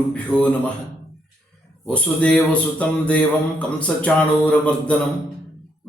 ಶ್ರೀಗುರುಭ್ಯೋ ನಮಃ. ವಸುದೇವಸುತಂ ದೇವಂ ಕಂಸಚಾಣೂರವರ್ಧನಂ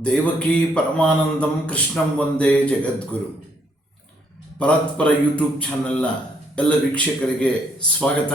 ದೇವಕೀ ಪರಮಾನಂದಂ ಕೃಷ್ಣಂ ವಂದೇ ಜಗದ್ಗುರು. ಪರಾತ್ಪರ ಯೂಟ್ಯೂಬ್ ಚಾನೆಲ್ನ ಎಲ್ಲ ವೀಕ್ಷಕರಿಗೆ ಸ್ವಾಗತ.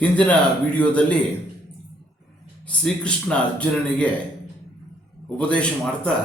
ಹಿಂದಿನ ವಿಡಿಯೋದಲ್ಲಿ ಶ್ರೀಕೃಷ್ಣ ಅರ್ಜುನನಿಗೆ ಉಪದೇಶ ಮಾಡ್ತಾ,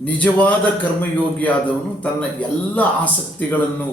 ನಿಜವಾದ ಕರ್ಮಯೋಗಿಯಾದವನು ತನ್ನ ಎಲ್ಲ ಆಸಕ್ತಿಗಳನ್ನು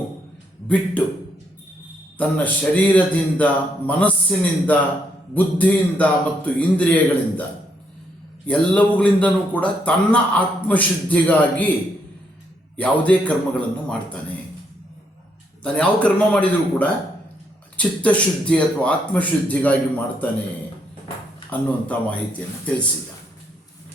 ಬಿಟ್ಟು ತನ್ನ ಶರೀರದಿಂದ, ಮನಸ್ಸಿನಿಂದ, ಬುದ್ಧಿಯಿಂದ ಮತ್ತು ಇಂದ್ರಿಯಗಳಿಂದ ಎಲ್ಲವುಗಳಿಂದನೂ ಕೂಡ ತನ್ನ ಆತ್ಮಶುದ್ಧಿಗಾಗಿ ಯಾವುದೇ ಕರ್ಮಗಳನ್ನು ಮಾಡ್ತಾನೆ. ತಾನು ಯಾವ ಕರ್ಮ ಮಾಡಿದರೂ ಕೂಡ ಚಿತ್ತಶುದ್ಧಿ ಅಥವಾ ಆತ್ಮಶುದ್ಧಿಗಾಗಿ ಮಾಡ್ತಾನೆ ಅನ್ನುವಂಥ ಮಾಹಿತಿಯನ್ನು ತಿಳಿಸಿದ.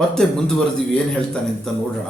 ಮತ್ತೆ ಮುಂದುವರೆದಿವಿ ಏನು ಹೇಳ್ತಾನೆ ಅಂತ ನೋಡೋಣ.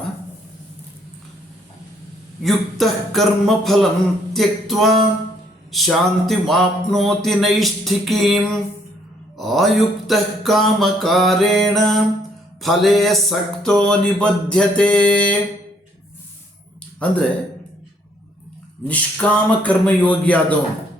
ಯುಕ್ತ ಕರ್ಮ ಫಲಂ ತ್ಯಕ್ತ ಶಾಂತಿ ಮಾಪ್ನೋತಿ ನೈಷ್ಠಿಕೀಂ ಆಯುಕ್ತ ಕಾಮಕಾರೇಣ ಫಲೇ ಸಕ್ತೋ ನಿಬದ್ಧತೆ ಅಂದರೆ ನಿಷ್ಕಾಮ ಕರ್ಮಯೋಗಿಯಾದವನು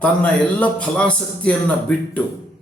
ತನ್ನ ಎಲ್ಲ ಫಲಾಸಕ್ತಿಯನ್ನು ಬಿಟ್ಟು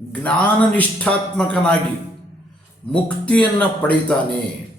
ಜ್ಞಾನನಿಷ್ಠಾತ್ಮಕನಾಗಿ ಮುಕ್ತಿಯನ್ನು ಪಡೀತಾನೆ.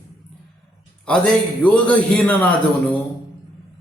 ಅದೇ ಯೋಗಹೀನನಾದವನು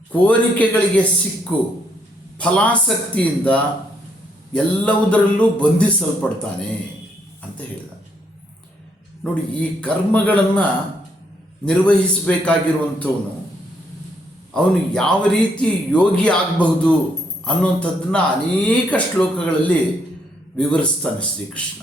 ಕೋರಿಕೆಗಳಿಗೆ ಸಿಕ್ಕು ಫಲಾಸಕ್ತಿಯಿಂದ ಎಲ್ಲವುದರಲ್ಲೂ ಬಂಧಿಸಲ್ಪಡ್ತಾನೆ ಅಂತ ಹೇಳಿದ. ನೋಡಿ, ಈ ಕರ್ಮಗಳನ್ನು ನಿರ್ವಹಿಸಬೇಕಾಗಿರುವಂಥವನು, ಅವನು ಯಾವ ರೀತಿ ಯೋಗಿ ಆಗಬಹುದು ಅನ್ನುವಂಥದ್ದನ್ನು ಅನೇಕ ಶ್ಲೋಕಗಳಲ್ಲಿ ವಿವರಿಸ್ತಾನೆ ಶ್ರೀಕೃಷ್ಣ.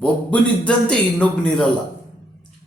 ಒಬ್ಬನಿದ್ದಂತೆ ಇನ್ನೊಬ್ಬನಿರಲ್ಲ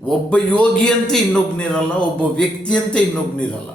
ಒಬ್ಬ ಯೋಗಿಯಂತೆ ಇನ್ನೊಬ್ಬನಿರಲ್ಲ ಒಬ್ಬ ವ್ಯಕ್ತಿಯಂತೆ ಇನ್ನೊಬ್ಬನಿರಲ್ಲ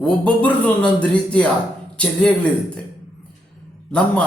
ಒಬ್ಬೊಬ್ಬರದ್ದು ಒಂದೊಂದು ರೀತಿಯ ಚರ್ಯಗಳಿರುತ್ತೆ. ನಮ್ಮ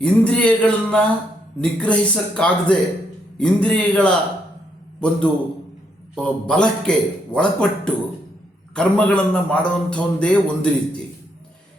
ಇಂದ್ರಿಯಗಳನ್ನು ನಿಗ್ರಹಿಸೋಕ್ಕಾಗದೆ ಇಂದ್ರಿಯಗಳ ಒಂದು ಬಲಕ್ಕೆ ಒಳಪಟ್ಟು ಕರ್ಮಗಳನ್ನು ಮಾಡುವಂಥವೊಂದೇ ಒಂದು ರೀತಿ.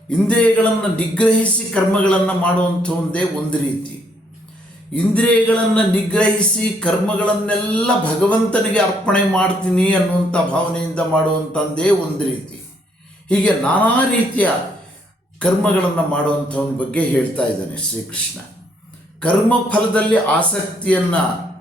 ಇಂದ್ರಿಯಗಳನ್ನು ನಿಗ್ರಹಿಸಿ ಕರ್ಮಗಳನ್ನು ಮಾಡುವಂಥವೊಂದೇ ಒಂದು ರೀತಿ. ಇಂದ್ರಿಯಗಳನ್ನು ನಿಗ್ರಹಿಸಿ ಕರ್ಮಗಳನ್ನೆಲ್ಲ ಭಗವಂತನಿಗೆ ಅರ್ಪಣೆ ಮಾಡ್ತೀನಿ ಅನ್ನುವಂಥ ಭಾವನೆಯಿಂದ ಮಾಡುವಂಥದ್ದೇ ಒಂದು ರೀತಿ. ಹೀಗೆ ನಾನಾ ರೀತಿಯ ಕರ್ಮಗಳನ್ನು ಮಾಡುವಂಥವನ ಬಗ್ಗೆ ಹೇಳ್ತಾ ಇದ್ದಾನೆ ಶ್ರೀಕೃಷ್ಣ. ಕರ್ಮ ಫಲದಲ್ಲಿ ಆಸಕ್ತಿಯನ್ನು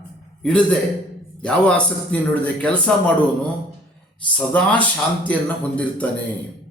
ಇಡದೆ ಯಾವ ಆಸಕ್ತಿಯನ್ನು ಇಡದೆ ಕೆಲಸ ಮಾಡುವನು ಸದಾ ಶಾಂತಿಯನ್ನು ಹೊಂದಿರ್ತಾನೆ.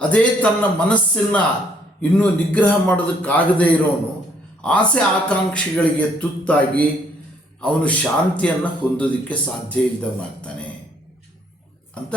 ಅದೇ ತನ್ನ ಮನಸ್ಸನ್ನು ಇನ್ನೂ ನಿಗ್ರಹ ಮಾಡೋದಕ್ಕಾಗದೇ ಇರೋನು ಆಸೆ ಆಕಾಂಕ್ಷೆಗಳಿಗೆ ತುತ್ತಾಗಿ ಅವನು ಶಾಂತಿಯನ್ನು ಹೊಂದೋದಕ್ಕೆ ಸಾಧ್ಯ ಇಲ್ಲದವನಾಗ್ತಾನೆ ಅಂತ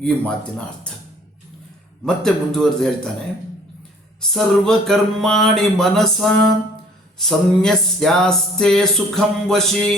ಈ ಮಾತಿನ ಅರ್ಥ. ಮತ್ತೆ ಮುಂದುವರೆದು ಹೇಳ್ತಾನೆ, ಸರ್ವಕರ್ಮಾಣಿ ಮನಸ ಸಂನ್ಯಸ್ಯಾಸ್ತೆ ಸುಖಂ ವಶಿ,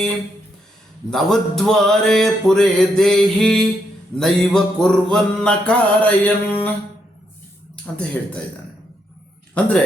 ನವದ್ವಾರೆ ಪುರೇ ದೇಹಿ ನೈವ ಕುರ್ವನ್ನ ಕಾರಯನ್ ಅಂತ ಹೇಳ್ತಾ ಇದ್ದಾನೆ. ಅಂದರೆ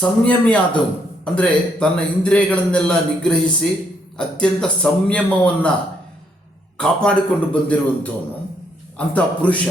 ಸಂಯಮಿಯಾದವನು ಅಂದರೆ ತನ್ನ ಇಂದ್ರಿಯಗಳನ್ನೆಲ್ಲ ನಿಗ್ರಹಿಸಿ ಅತ್ಯಂತ ಸಂಯಮವನ್ನು ಕಾಪಾಡಿಕೊಂಡು ಬಂದಿರುವಂಥವನು ಅಂಥ ಪುರುಷ.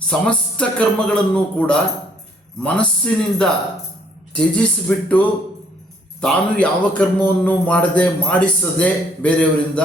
ಸಮಸ್ತ ಕರ್ಮಗಳನ್ನು ಕೂಡ ಮನಸ್ಸಿನಿಂದ ತ್ಯಜಿಸಿಬಿಟ್ಟು ತಾನು ಯಾವ ಕರ್ಮವನ್ನು ಮಾಡದೆ, ಮಾಡಿಸದೆ ಬೇರೆಯವರಿಂದ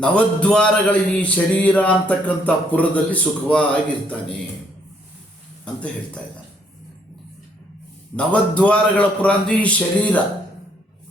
ನವದ್ವಾರಗಳ ಈ ಶರೀರ ಅಂತಕ್ಕಂಥ ಪುರದಲ್ಲಿ ಸುಖವಾಗಿರ್ತಾನೆ ಅಂತ ಹೇಳ್ತಾ ಇದ್ದಾನೆ. ನವದ್ವಾರಗಳ ಪುರ ಅಂದರೆ ಈ ಶರೀರ,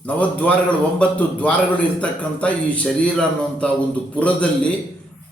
ನವದ್ವಾರಗಳು ಒಂಬತ್ತು ದ್ವಾರಗಳು ಇರ್ತಕ್ಕಂಥ ಈ ಶರೀರ ಅನ್ನುವಂಥ ಒಂದು ಪುರದಲ್ಲಿ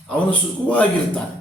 ಅವನು ಸುಖವಾಗಿರ್ತಾನೆ.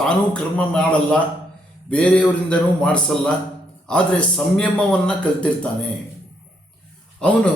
ತಾನೂ ಕರ್ಮ ಮಾಡಲ್ಲ, ಬೇರೆಯವರಿಂದನೂ ಮಾಡಿಸಲ್ಲ, ಆದರೆ ಸಂಯಮವನ್ನು ಕಲ್ತಿರ್ತಾನೆ. ಅವನು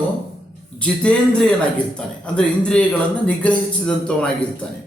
ಜಿತೇಂದ್ರಿಯನಾಗಿರ್ತಾನೆ, ಅಂದರೆ ಇಂದ್ರಿಯಗಳನ್ನು ನಿಗ್ರಹಿಸಿದಂಥವನಾಗಿರ್ತಾನೆ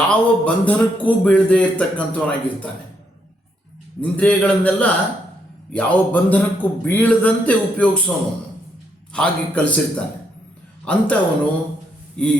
ಯಾವ ಬಂಧನಕ್ಕೂ ಬೀಳದೇ ಇರ್ತಕ್ಕಂಥವನಾಗಿರ್ತಾನೆ. ಇಂದ್ರಿಯಗಳನ್ನೆಲ್ಲ ಯಾವ ಬಂಧನಕ್ಕೂ ಬೀಳದಂತೆ ಉಪಯೋಗಿಸೋನು ಹಾಗೆ ಕಲಿಸಿರ್ತಾನೆ. ಅಂಥವನು ಈ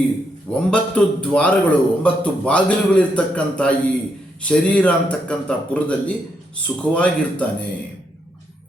ಒಂಬತ್ತು ದ್ವಾರಗಳು, ಒಂಬತ್ತು ಬಾಗಿಲುಗಳಿರ್ತಕ್ಕಂಥ ಈ ಶರೀರ ಅಂತಕ್ಕಂಥ ಪುರದಲ್ಲಿ ಸುಖವಾಗಿರ್ತಾನೆ.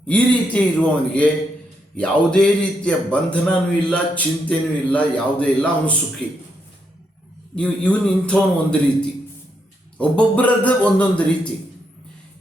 ಈ ರೀತಿ ಇರುವವನಿಗೆ ಯಾವುದೇ ರೀತಿಯ ಬಂಧನವೂ ಇಲ್ಲ, ಚಿಂತೆನೂ ಇಲ್ಲ, ಯಾವುದೇ ಇಲ್ಲ, ಅವನು ಸುಖಿ. ಇವ್, ಇವನು ಇಂಥವನು ಒಂದು ರೀತಿ. ಒಬ್ಬೊಬ್ಬರದ ಒಂದೊಂದು ರೀತಿ.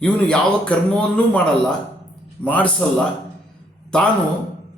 ಇವನು ಯಾವ ಕರ್ಮವನ್ನೂ ಮಾಡಲ್ಲ, ಮಾಡಿಸಲ್ಲ. ತಾನು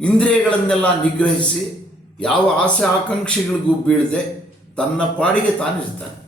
ಇಂದ್ರಿಯಗಳನ್ನೆಲ್ಲ ನಿಗ್ರಹಿಸಿ, ಯಾವ ಆಸೆ ಆಕಾಂಕ್ಷೆಗಳಿಗೂ ಬೀಳದೆ ತನ್ನ ಪಾಡಿಗೆ ತಾನಿರ್ತಾನೆ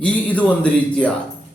ಈ, ಇದು ಒಂದು ರೀತಿಯ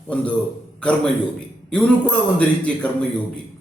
ಒಂದು ಕರ್ಮಯೋಗಿ. ಇವನು ಕೂಡ ಒಂದು ರೀತಿಯ ಕರ್ಮಯೋಗಿ.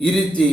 ಈ ರೀತಿ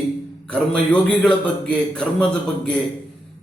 ಕರ್ಮಯೋಗಿಗಳ ಬಗ್ಗೆ, ಕರ್ಮದ ಬಗ್ಗೆ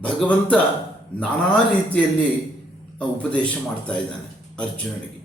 ಭಗವಂತ ನಾನಾ ರೀತಿಯಲ್ಲಿ ಉಪದೇಶ ಮಾಡ್ತಾ ಇದ್ದಾನೆ ಅರ್ಜುನನಿಗೆ.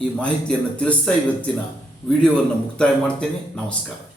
ಈ ಮಾಹಿತಿಯನ್ನು ತಿಳಿಸ್ತಾ ಇವತ್ತಿನ ವಿಡಿಯೋವನ್ನು ಮುಕ್ತಾಯ ಮಾಡ್ತೇನೆ. ನಮಸ್ಕಾರ.